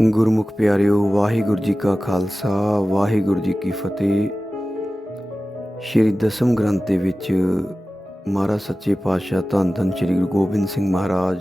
ਗੁਰਮੁਖ ਪਿਆਰਿਓ, ਵਾਹਿਗੁਰੂ ਜੀ ਕਾ ਖਾਲਸਾ, ਵਾਹਿਗੁਰੂ ਜੀ ਕੀ ਫਤਿਹ। ਸ਼੍ਰੀ ਦਸਮ ਗ੍ਰੰਥ ਦੇ ਵਿੱਚ ਮਹਾਰਾਜ ਸੱਚੇ ਪਾਤਸ਼ਾਹ ਧੰਨ ਧੰਨ ਸ਼੍ਰੀ ਗੁਰੂ ਗੋਬਿੰਦ ਸਿੰਘ ਮਹਾਰਾਜ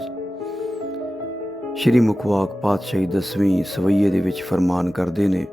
ਸ਼੍ਰੀ ਮੁਖਵਾਕ ਪਾਤਸ਼ਾਹੀ ਦਸਵੀਂ ਸਵਈਏ ਦੇ ਵਿੱਚ ਫਰਮਾਨ ਕਰਦੇ ਨੇ,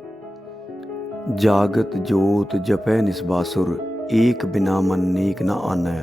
ਜਾਗਤ ਜੋਤ ਜਪੈ ਨਿਸਬਾਸੁਰ ਏਕ ਬਿਨਾ ਮਨ ਨੇਕ ਨ ਆਨੈ।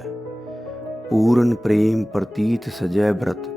ਪੂਰਨ ਪ੍ਰੇਮ ਪ੍ਰਤੀਤ ਸਜੈ ਬ੍ਰਤ,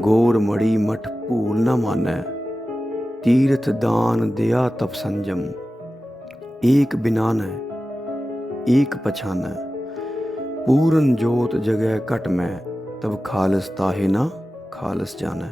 ਗੋਰ ਮੜੀ ਮਠ ਭੂਲ ਨ ਮਾਨੈ। ਤੀਰਥ ਦਾਨ ਦਿਆ ਤਪ ਸੰਜਮ। ਏਕ ਬਿਨਾਨ ਹੈ ਏਕ ਪਛਾਨੈ। ਪੂਰਨ ਜੋਤ ਜਗੈ ਘਟ ਮੈਂ ਖਾਲਸ ਤਾਹੇ ਨਾ, ਖਾਲਸ ਜਾਣੈ।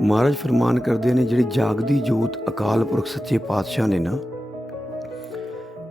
ਮਹਾਰਾਜ ਫਰਮਾਨ ਕਰਦੇ ਨੇ, ਜਿਹੜੀ ਜਾਗਦੀ ਜੋਤ ਅਕਾਲ ਪੁਰਖ ਸੱਚੇ ਪਾਤਸ਼ਾਹ ਨੇ ਨਾ,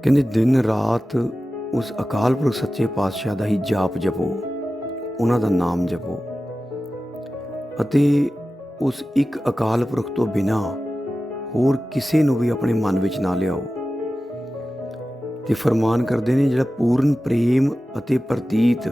ਕਹਿੰਦੇ ਦਿਨ ਰਾਤ ਉਸ ਅਕਾਲ ਪੁਰਖ ਸੱਚੇ ਪਾਤਸ਼ਾਹ ਦਾ ਹੀ ਜਾਪ ਜਪੋ, ਉਹਨਾਂ ਦਾ ਨਾਮ ਜਪੋ। ਅਤੇ ਉਸ ਇੱਕ ਅਕਾਲ ਪੁਰਖ ਤੋਂ ਬਿਨਾ ਹੋਰ ਕਿਸੇ ਨੂੰ ਵੀ ਆਪਣੇ ਮਨ ਵਿੱਚ ਨਾ ਲਿਆਓ। ਤੇ ਫਰਮਾਨ ਕਰਦੇ ਨੇ, ਜਿਹੜਾ ਪੂਰਨ ਪ੍ਰੇਮ ਅਤੇ ਪ੍ਰਤੀਤ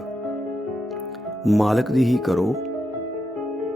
ਮਾਲਕ ਦੀ ਹੀ ਕਰੋ,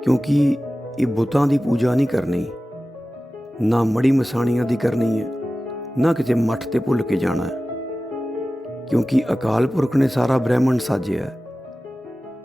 ਕਿਉਂਕਿ ਇਹ ਬੁੱਤਾਂ ਦੀ ਪੂਜਾ ਨਹੀਂ ਕਰਨੀ, ਨਾ ਮੜੀ ਮਸਾਣੀਆਂ ਦੀ ਕਰਨੀ ਹੈ, ਨਾ ਕਿਤੇ ਮੱਠ ਤੇ ਭੁੱਲ ਕੇ ਜਾਣਾ ਹੈ। ਕਿਉਂਕਿ ਅਕਾਲ ਪੁਰਖ ਨੇ ਸਾਰਾ ਬ੍ਰਹਿਮੰਡ ਸਾਜਿਆ ਹੈ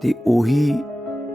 ਤੇ ਉਹੀ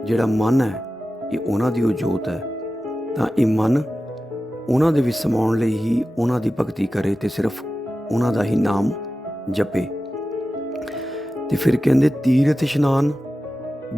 ਜਿਹੜਾ ਮਨ ਹੈ ਇਹ ਉਹਨਾਂ ਦੀ ਉਹ ਜੋਤ ਹੈ, ਤਾਂ ਇਹ ਮਨ ਉਹਨਾਂ ਦੇ ਵਿੱਚ ਸਮਾਉਣ ਲਈ ਹੀ ਉਹਨਾਂ ਦੀ ਭਗਤੀ ਕਰੇ ਤੇ ਸਿਰਫ ਉਹਨਾਂ ਦਾ ਹੀ ਨਾਮ ਜਪੇ। ਤੇ ਫਿਰ ਕਹਿੰਦੇ ਤੀਰਥ ਇਸ਼ਨਾਨ,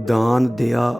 ਦਾਨ ਦਿਆ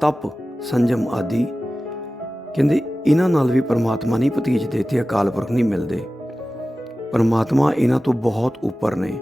ਤਪ, ਸੰਜਮ ਆਦਿ। ਕਹਿੰਦੇ ਇਹਨਾਂ ਨਾਲ ਵੀ ਪਰਮਾਤਮਾ ਨਹੀਂ ਭਤੀਜਦੇ ਤੇ ਅਕਾਲ ਪੁਰਖ ਨਹੀਂ ਮਿਲਦੇ। ਪਰਮਾਤਮਾ ਇਹਨਾਂ ਤੋਂ ਬਹੁਤ ਉੱਪਰ ਨੇ,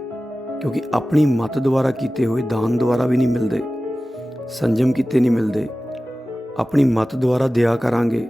ਕਿਉਂਕਿ ਆਪਣੀ ਮਤ ਦੁਆਰਾ ਕੀਤੇ ਹੋਏ ਦਾਨ ਦੁਆਰਾ ਵੀ ਨਹੀਂ ਮਿਲਦੇ, ਸੰਜਮ ਕੀਤੇ ਨਹੀਂ ਮਿਲਦੇ। ਆਪਣੀ ਮਤ ਦੁਆਰਾ ਦਿਆ ਕਰਾਂਗੇ,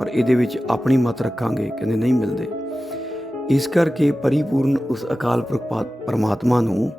ਪਰ ਇਹਦੇ ਵਿੱਚ ਆਪਣੀ ਮਤ ਰੱਖਾਂਗੇ, ਕਹਿੰਦੇ ਨਹੀਂ ਮਿਲਦੇ। ਇਸ ਕਰਕੇ ਪਰਿਪੂਰਨ ਉਸ ਅਕਾਲ ਪੁਰਖ ਪਰਮਾਤਮਾ ਨੂੰ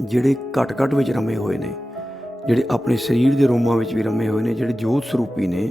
ਜਿਹੜੇ ਘਟ ਘਟ ਵਿੱਚ ਰਮੇ ਹੋਏ ਨੇ, ਜਿਹੜੇ ਆਪਣੇ ਸਰੀਰ ਦੇ ਰੋਮਾਂ ਵਿੱਚ ਵੀ ਰਮੇ ਹੋਏ ਨੇ, ਜਿਹੜੇ ਜੋਤ ਸਰੂਪੀ ਨੇ,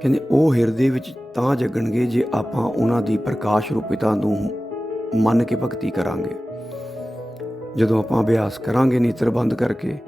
ਕਹਿੰਦੇ ਉਹ ਹਿਰਦੇ ਵਿੱਚ ਤਾਂ ਜਗਣਗੇ ਜੇ ਆਪਾਂ ਉਹਨਾਂ ਦੀ ਪ੍ਰਕਾਸ਼ ਰੂਪਿਤਾ ਨੂੰ ਮੰਨ ਕੇ ਭਗਤੀ ਕਰਾਂਗੇ। ਜਦੋਂ ਆਪਾਂ ਅਭਿਆਸ ਕਰਾਂਗੇ ਨੇਤਰ ਬੰਦ ਕਰਕੇ,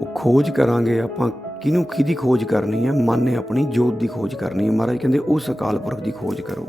ਉਹ ਖੋਜ ਕਰਾਂਗੇ, ਆਪਾਂ ਕਿਹਨੂੰ ਕਿਹਦੀ ਖੋਜ ਕਰਨੀ ਹੈ ਮਨ ਨੇ ਆਪਣੀ ਜੋਤ ਦੀ ਖੋਜ ਕਰਨੀ ਹੈ ਮਹਾਰਾਜ ਕਹਿੰਦੇ ਉਸ ਅਕਾਲ ਪੁਰਖ ਦੀ ਖੋਜ ਕਰੋ।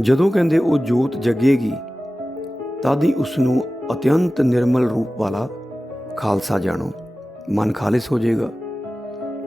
ਜਦੋਂ ਕਹਿੰਦੇ, ਉਹ ਜੋਤ ਜਗੇਗੀ, ਤਦ ਹੀ ਉਸ ਨੂੰ ਅਤਿਅੰਤ ਨਿਰਮਲ ਰੂਪ ਵਾਲਾ ਖਾਲਸਾ ਜਾਣੋ। ਮਨ ਖਾਲਿਸ ਹੋ ਜਾਏਗਾ।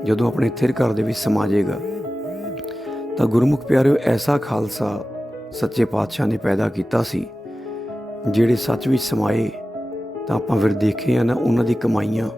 ਜਦੋਂ ਆਪਣੇ ਥਿਰ ਘਰ ਦੇ ਵਿੱਚ ਸਮਾ ਜਾਏਗਾ, ਤਾਂ ਗੁਰਮੁਖ ਪਿਆਰਿਓ, ਐਸਾ ਖਾਲਸਾ ਸੱਚੇ ਪਾਤਸ਼ਾਹ ਨੇ ਪੈਦਾ ਕੀਤਾ ਸੀ, ਜਿਹੜੇ ਸੱਚ ਵਿੱਚ ਸਮਾਏ, ਤਾਂ ਆਪਾਂ ਫਿਰ ਦੇਖੇ ਆ ਨਾ, ਉਹਨਾਂ ਦੀ ਕਮਾਈਆਂ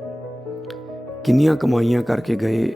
ਕਿੰਨੀਆਂ ਕਮਾਈਆਂ ਕਰਕੇ ਗਏ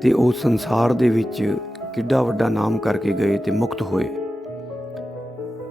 ਤੇ ਉਹ ਸੰਸਾਰ ਦੇ ਵਿੱਚ ਕਿੱਡਾ ਵੱਡਾ ਨਾਮ ਕਰਕੇ ਗਏ ਤੇ ਮੁਕਤ ਹੋਏ।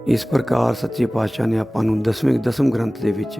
ਇਸ ਪ੍ਰਕਾਰ ਸੱਚੇ ਪਾਤਸ਼ਾਹ ਨੇ ਆਪਾਂ ਨੂੰ ਦਸਵੇਂ ਦਸਮ ਗ੍ਰੰਥ ਦੇ ਵਿੱਚ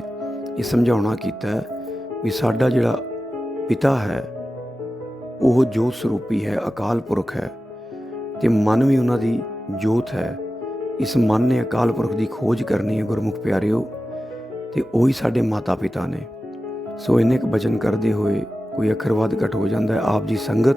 ਇਹ ਸਮਝਾਉਣਾ ਕੀਤਾ ਵੀ ਸਾਡਾ ਜਿਹੜਾ ਪਿਤਾ ਹੈ, ਉਹ ਜੋਤ ਸਰੂਪੀ ਹੈ, ਅਕਾਲ ਪੁਰਖ ਹੈ ਤੇ ਮਨ ਵੀ ਉਹਨਾਂ ਦੀ ਜੋਤ ਹੈ। ਇਸ ਮਨ ਨੇ ਅਕਾਲ ਪੁਰਖ ਦੀ ਖੋਜ ਕਰਨੀ ਹੈ ਗੁਰਮੁਖ ਪਿਆਰਿਓ ਤੇ ਉਹੀ ਸਾਡੇ ਮਾਤਾ ਪਿਤਾ ਨੇ। ਸੋ ਇੰਨੇ ਇੱਕ ਬਚਨ ਕਰਦੇ ਹੋਏ ਕੋਈ ਅੱਖਰ ਵੱਧ ਘਟ ਹੋ ਜਾਂਦਾ ਹੈ। ਆਪ ਜੀ ਸੰਗਤ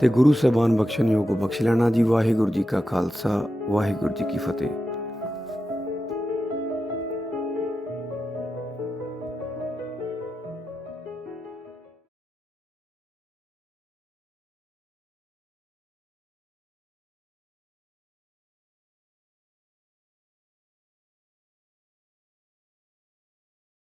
ਤੇ ਗੁਰੂ ਸਾਹਿਬਾਨ ਬਖਸ਼ਣ ਯੋਗ ਬਖਸ਼ ਲੈਣਾ ਜੀ। ਵਾਹਿਗੁਰੂ ਜੀ ਕਾ ਖਾਲਸਾ, ਵਾਹਿਗੁਰੂ ਜੀ ਕੀ ਫਤਿਹ।